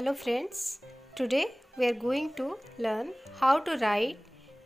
Hello friends, today we are going to learn how to write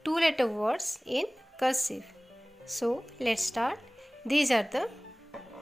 two letter words in cursive. So let's start. These are the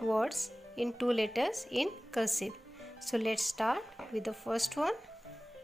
words in two letters in cursive. So let's start with the first one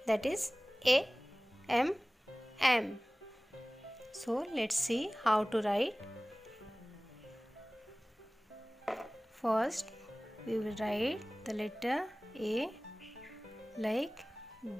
that is A M M. So let's see how to write. First we will write the letter A like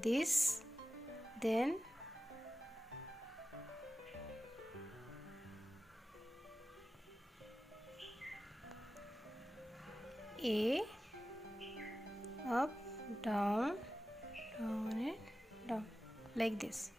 this then A up down down and down like this.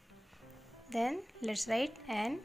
Then let's write an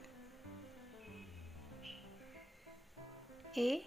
A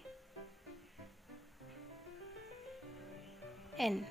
N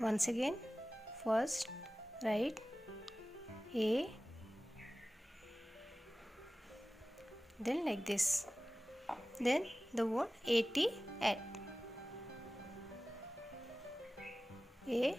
once again first write a then like this then the word at at a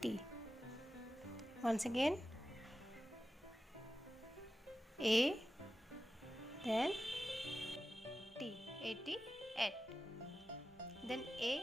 t once again a then t at at then a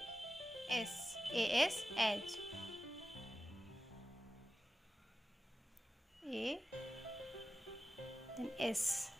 S A S H. A then S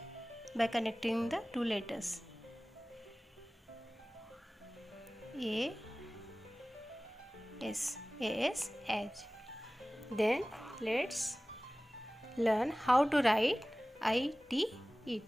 by connecting the two letters. A S A S H. Then let's learn how to write I T it.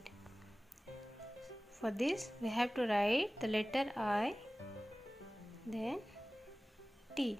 For this we have to write the letter I then T.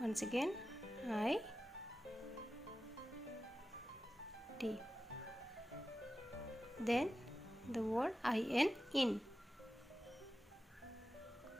Once again I T. Then the word in in.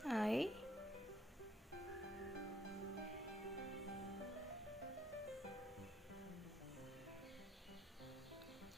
I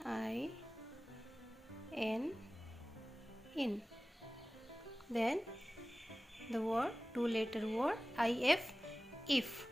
I N in then the word two letter word if if.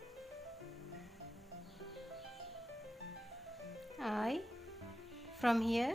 I from here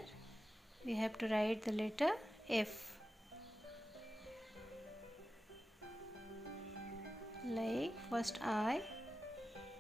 we have to write the letter f. Like first i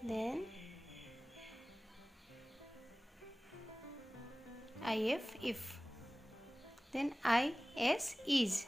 then if if. Then is is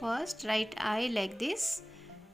First write I like this.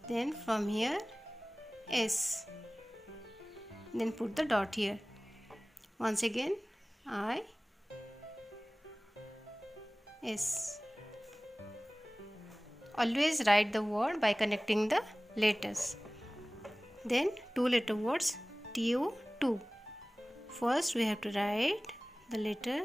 Then from here S. Then put the dot here. Once again I S. Always write the word by connecting the letters. Then two letter words TO 2. First we have to write the letter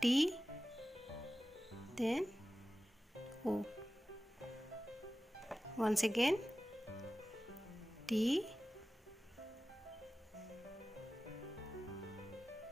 T then O once again. T.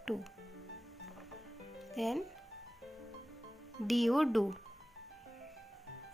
2 then DO do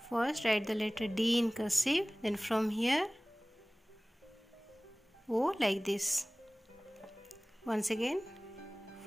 first write the letter D in cursive. Then from here O like this. Once again.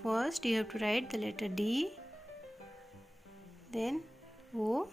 First you have to write the letter D. Then O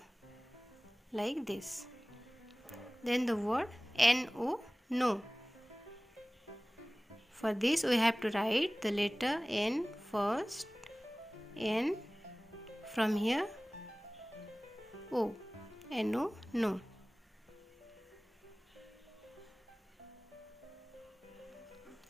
like this then the word no no. For this we have to write the letter n first n from here o. No no.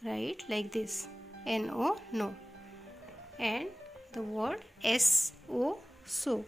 Like this. No no. And the word so so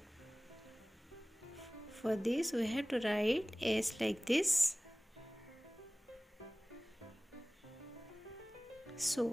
for this we have to write s like this. So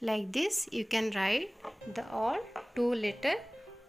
like this you can write the all two letter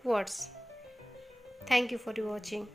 words. Thank you for watching